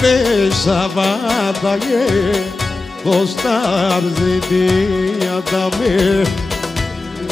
πεζαβάταγε πως τα αρζητία τα με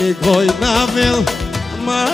νικόι να βελ μα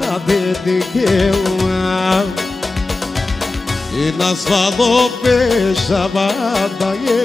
τα δέτηκε μα ένα σφαλό πεζαβάταγε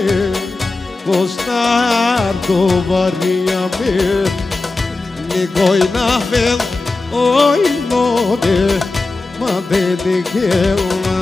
πως τα αρτοβαρία με νικόι να βελ Oi, mode, ma dedichiamo.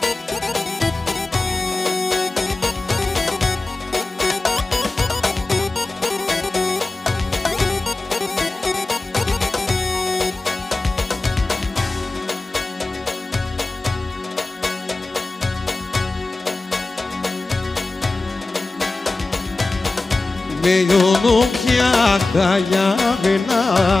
Μεγειονού πια τα για μένα,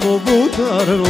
το που θα.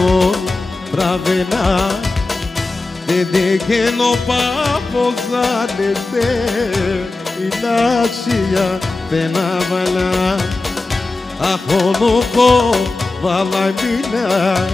Δεν την κενό πάω σαν να η τάση δεν την αμυνά. Αχώνοχο, βαλάμιλα,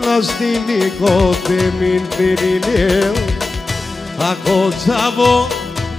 να στην νικόπτη μη φερινέο,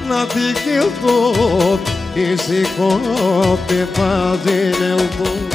να την κενό. Ese cote padre nel bom.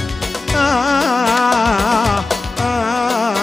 Ah, ah, ah,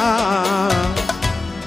ah.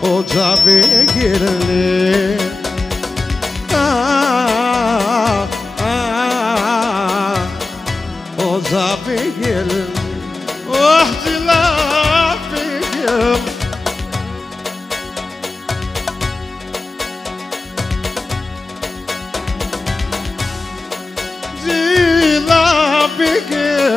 O jabe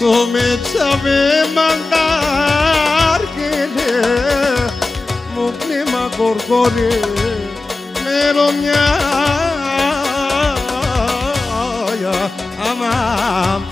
Σω με σαν μαντάρ και ναι, μου κλίμα κορδόλη, με ναι, αγά.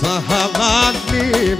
Σα, αγά,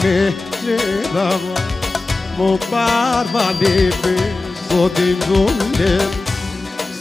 με τζίλα, μου παρ' βαλή, φωτι, μου, ναι.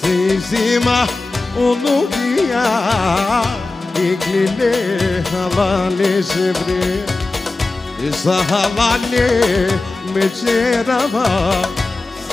Zeyzima onu diya İklili havale zibri İza havale mecerava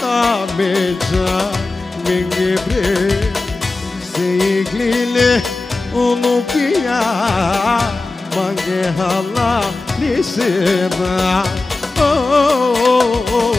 Sameca min gibri Zeyklili onu diya Mange hala nisira Oh, oh, oh, oh. oh.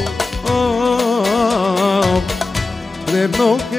بوك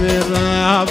مراب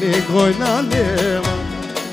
نگوینا لیما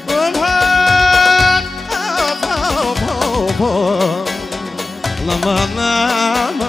اون هر پاو پاو پاو لمنام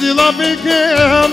Dila bigem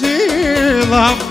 Dila bigem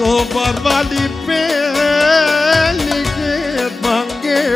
στο παρδάλι πέλη και μπαγκέ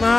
να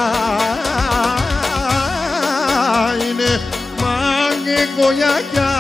είναι μάγκε κογιακιά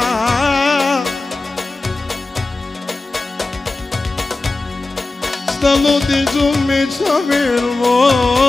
στα λούτι ζούμε στα βερβόλα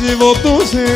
ζηβωτώσε,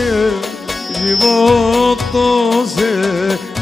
ζηβωτώσε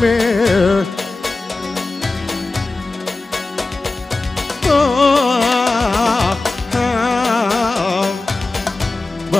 με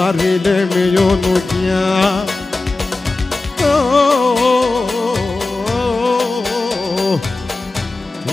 πάρει δε μιλιονουκιά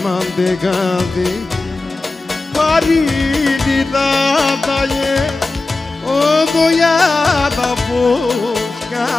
Μάντε κάτι πάρει ναι. τα ταγέ Όντο για τα φωσκά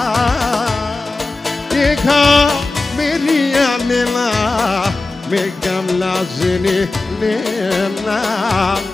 Και καμερία μελά Με καμλάζει νεκλένα ναι, ναι, ναι, ναι, ναι, ναι, ναι, ναι,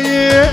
da daje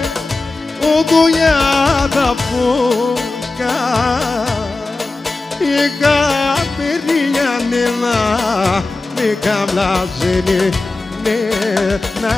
Uduja da puška I ka Maria Nela Me gamla zini Nela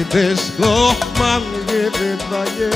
I teško man je daje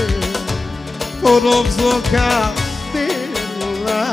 Porov zloka Nela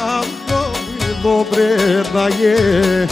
Ando mi dobre daje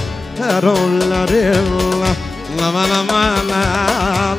Rolla rella La la la la la.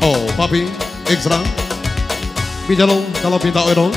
Oh, papi, extra. Viñalón, galopita, oerón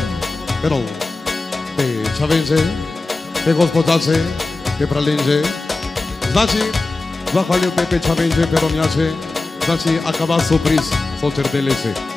Pero, te chavense Te gospodase Te pralinse Znači, zahvaljujem Pepe Čavenđe, Peronjače Znači, acaba surpriz, sol certelese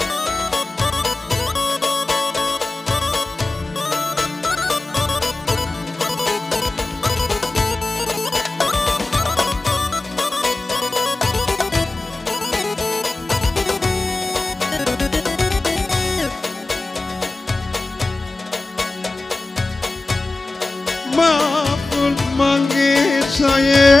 mapul mă înghețoie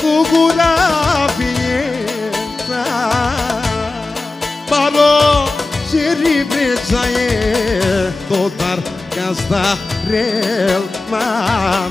cu gura pieta Palo și ribrețoie tot ar gazda rel ma.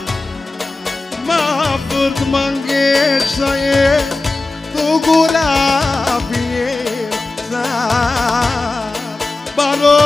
Mapul mă înghețoie cu gura pieta Palo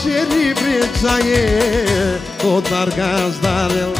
și ribrețoie odvar gazdarel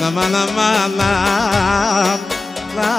la ma la ma la la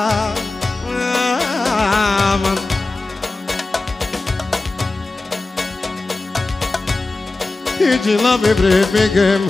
Iđi la. Mi brevigem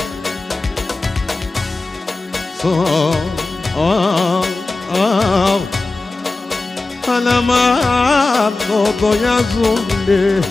So, oh, oh Ana ma, no doja zumbi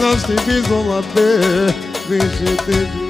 Zaštiti zola te, više teži